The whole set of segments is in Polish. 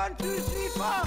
One, two, three, four.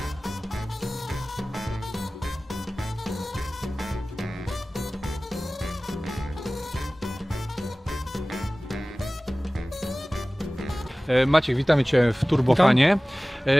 E, Maciek, witamy Cię w Turbofanie. E,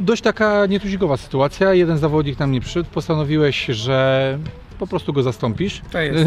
Dość taka nietuzinkowa sytuacja. Jeden zawodnik nam nie przyszedł. Postanowiłeś, że po prostu go zastąpisz.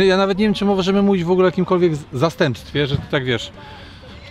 Ja nawet nie wiem, czy możemy mówić w ogóle o jakimkolwiek zastępstwie, że ty tak wiesz.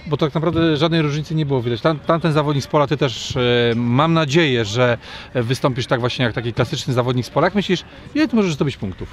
Bo tak naprawdę żadnej różnicy nie było widać. Tam, tamten zawodnik z pola, ty też e, mam nadzieję, że wystąpisz tak właśnie jak taki klasyczny zawodnik z pola. Jak myślisz, ile ty możesz zdobyć punktów?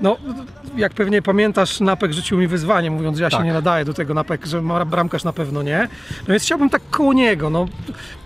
No, jak pewnie pamiętasz, Napek rzucił mi wyzwanie, mówiąc, że ja Tak. się nie nadaję do tego Napek, że bramkarz na pewno nie. No więc chciałbym tak koło niego. No,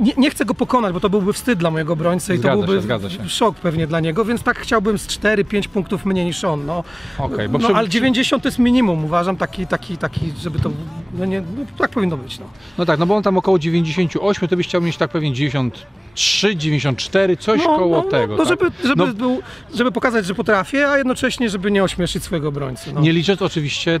nie, nie chcę go pokonać, bo to byłby wstyd dla mojego obrońcy i Zgadza to się, byłby się. szok pewnie dla niego, więc tak chciałbym z 4-5 punktów mniej niż on. No, Okej, bo no przy- ale 90 to jest minimum, uważam, taki, taki, taki żeby to, no nie, no, tak powinno być. No. No tak, no bo on tam około 98, to byś chciał mieć tak pewnie 93, 94, coś No, koło no, tego. No, tak? żeby, żeby, No, był, żeby pokazać, że potrafię, a jednocześnie, żeby nie ośmieszyć swojego obrońcy. No. Nie licząc oczywiście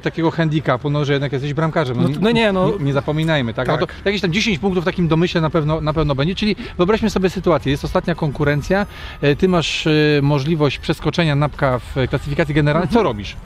takiego handicapu, no, że jednak jesteś bramkarzem. No, to- no nie, no. Nie, nie zapominajmy, tak? Tak. No to jakieś tam 10 punktów w takim domyśle na pewno, na pewno będzie, czyli wyobraźmy sobie sytuację, jest ostatnia konkurencja, e, ty masz e, możliwość przeskoczenia napka w klasyfikacji generalnej, Mhm. co robisz?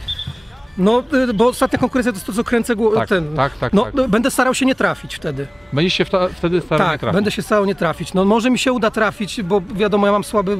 No, y, bo ostatnia konkurencja to jest to, co kręcę głową. Tak, ten. tak, tak, No, tak. będę starał się nie trafić wtedy. Będziesz się wtedy starał nie tak, trafić. będę się starał nie trafić. No, może mi się uda trafić, bo wiadomo, ja mam słaby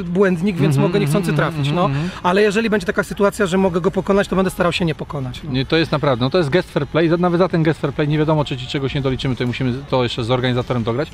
y, błędnik, więc Mhm, mogę niechcący mhm, trafić. mhm, No. mhm. Ale jeżeli będzie taka sytuacja, że mogę go pokonać, to będę starał się nie pokonać. No. Nie, to jest naprawdę, no to jest gest fair play, nawet za ten gest fair play nie wiadomo, czy ci czegoś nie doliczymy, to musimy to jeszcze z organizatorem dograć.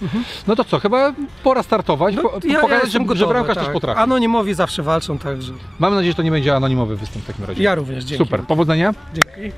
No to co, chyba pora startować, No, po, pokazać, że, jestem że gotowy, bramkarz tak. też potrafi. Anonimowi zawsze walczą, także Mam nadzieję, że to nie będzie anonimowy występ w takim razie. ja również, dzięki. Super, powodzenia. Dzięki.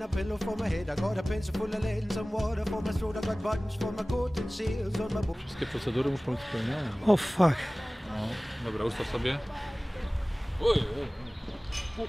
And a pillow for my head. I got a pencil full of lead and some water for my throat. I got buttons for my coat and seals on my boots. Wszystkie procedury muszą być spełnione. O fuck. No, dobra, ustaw sobie. Oj, oj, oj.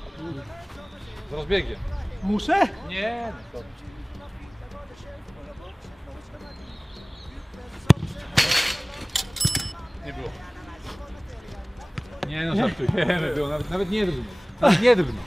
Z rozbiegiem. Muszę? Nie, no to... Nie było. Nie no, żartujemy, było nawet, nawet nie drgnął. Nawet nie drgnął.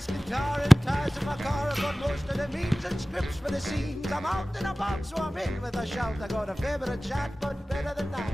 Nice guitar and ties in my car. I got most of the means and scripts for the scenes. I'm out and about, so I'm in with a shout. I got a fair bit chat, but better than that.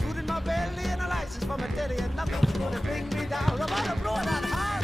Food in my belly and a license for my daddy, and nothing's gonna bring me down. I'm gonna blow that hard,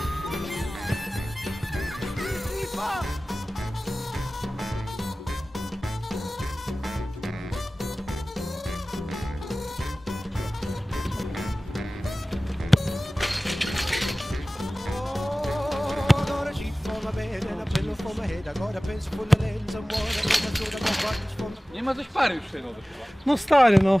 Nie ma coś pary już tej lody chyba. No stary, no.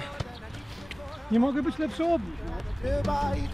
Nie mogę być lepszy od nich. Goodbye,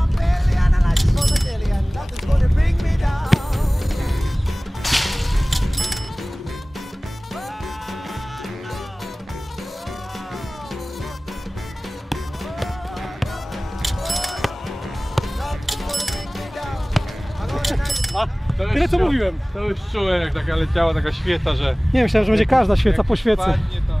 a To już Tyle co czu- mówiłem. To już czułem jak taka leciała taka świeca, że... Nie, myślałem, że będzie każda świeca jak po świecy. Spadnie, to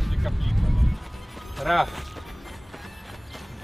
będzie kaplica. Raz.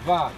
Dwa.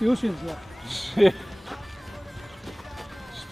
Już jest źle. Trzy.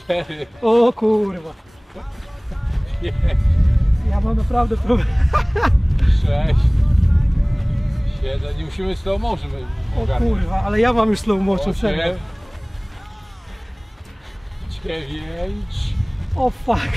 Cztery. O kurwa. Pięć. Ja mam naprawdę problem. Sześć. Siedem. Nie musimy slow motion O kurwa, ale ja mam już slow motion, serio. Dziewięć. O fuck.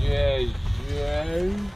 Dziesięć. Dzień.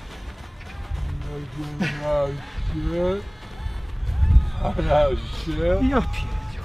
Osiemnaście. Dwanaście. Ja pierdziu.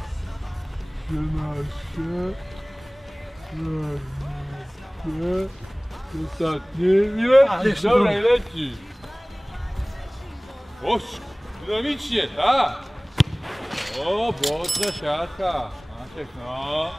Trzynaście. Czternaście. Ostatni. Leci. Dobra, leci. Oż, dynamicznie, tak. O, mocna siatka. Maciek, no.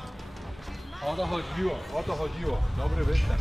O to chodziło, o to chodziło. Dobry występ.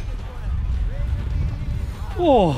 O,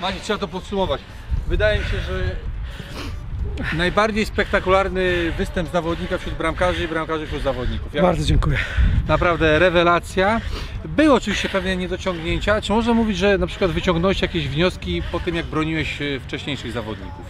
Maciek, trzeba to podsumować. Wydaje mi się, że najbardziej spektakularny występ zawodnika wśród bramkarzy i bramkarzy wśród zawodników. Ja bardzo dziękuję. Naprawdę rewelacja. Były oczywiście pewne niedociągnięcia. Czy można mówić, że na przykład wyciągnąłeś jakieś wnioski po tym, jak broniłeś e, wcześniejszych zawodników?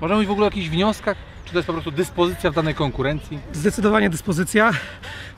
Można mówić w ogóle o jakichś wnioskach? Czy to jest po prostu dyspozycja w danej konkurencji? Zdecydowanie dyspozycja.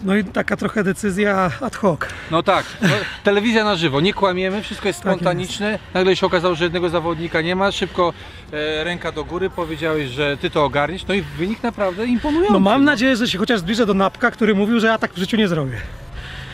No i taka trochę decyzja ad hoc. No tak, no, telewizja na żywo, nie kłamiemy, wszystko jest Tak spontaniczne. Nagle się okazało, że jednego zawodnika nie ma, szybko e, ręka do góry, powiedziałeś, że ty to ogarniesz, no i wynik naprawdę imponujący. No mam nadzieję, że się chociaż zbliżę do Napka, który mówił, że ja tak w życiu nie zrobię.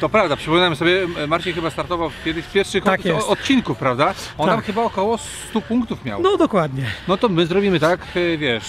To prawda, przypominam sobie, Marcin chyba startował w jednym z pierwszych Tak od, odcinków, prawda? On tam Tak. chyba około 100 punktów miał. No dokładnie. No to my zrobimy tak, e, wiesz,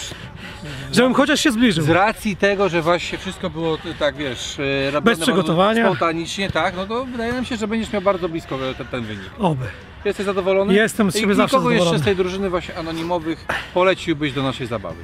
Żebym chociaż się zbliżył. z racji tego, że właśnie wszystko było e, tak, wiesz, e, Bez przygotowania. spontanicznie, tak, no to wydaje nam się, że będziesz miał bardzo blisko ten, ten wynik. Oby. Jesteś zadowolony? Jestem z I siebie zawsze Kogo jeszcze zadowolony. z tej drużyny właśnie anonimowych poleciłbyś do naszej zabawy?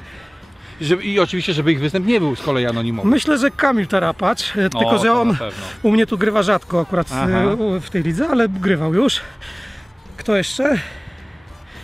I Żeby, I oczywiście, żeby ich występ nie był z kolei anonimowy. Myślę, że Kamil Tarapacz, e, tylko O, że to on u mnie tu grywa rzadko akurat Aha. e, u- w tej lidze, ale grywał już. Kto jeszcze?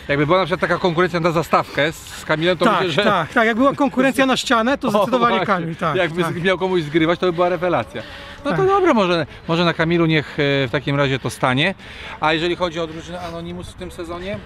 Jakby była na przykład taka konkurencja na zastawkę z, Kamilem, to tak, myślę, że... tak, tak. Jak była konkurencja na ścianę, to zdecydowanie. Kamil. Tak, Jakby tak. miał komuś zgrywać, to by była rewelacja. No to Tak. dobra, może, może na Kamilu niech e, w takim razie to stanie. A jeżeli chodzi o drużynę Anonymous w tym sezonie, e,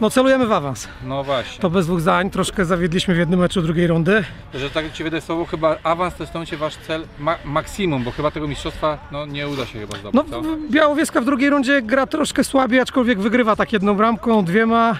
No celujemy w awans. no właśnie, To bez dwóch zdań. Troszkę zawiedliśmy w jednym meczu drugiej rundy. że tak Ci wydaje słowo, chyba awans to jest momencie Wasz cel ma maksimum, bo chyba tego mistrzostwa no, nie uda się chyba zdobyć, No co? Białowieska w drugiej rundzie gra troszkę słabiej, aczkolwiek wygrywa tak jedną bramką, dwiema.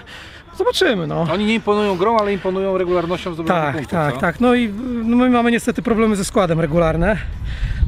Zobaczymy, no. Oni nie imponują grą, ale imponują regularnością zdobywania Tak, punktów, tak, co? tak. No i no my mamy niestety problemy ze składem regularne.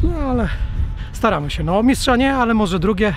No ale staramy się. No mistrza nie, ale może drugie.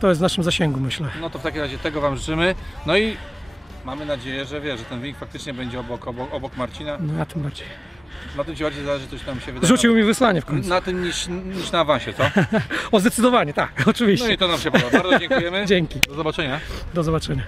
To jest w naszym zasięgu, myślę. No to w takim razie tego Wam życzymy. No i mamy nadzieję, że wie, że ten wynik faktycznie będzie obok, obok, obok Marcina. No ja tym bardziej. Na tym Ci bardziej zależy, coś tam się wydaje. Rzucił mi wysłanie w końcu. Na tym niż, niż na awansie, co? O, zdecydowanie, tak, No oczywiście. i to nam się podoba. Bardzo dziękujemy. Dzięki. Do zobaczenia. Do zobaczenia.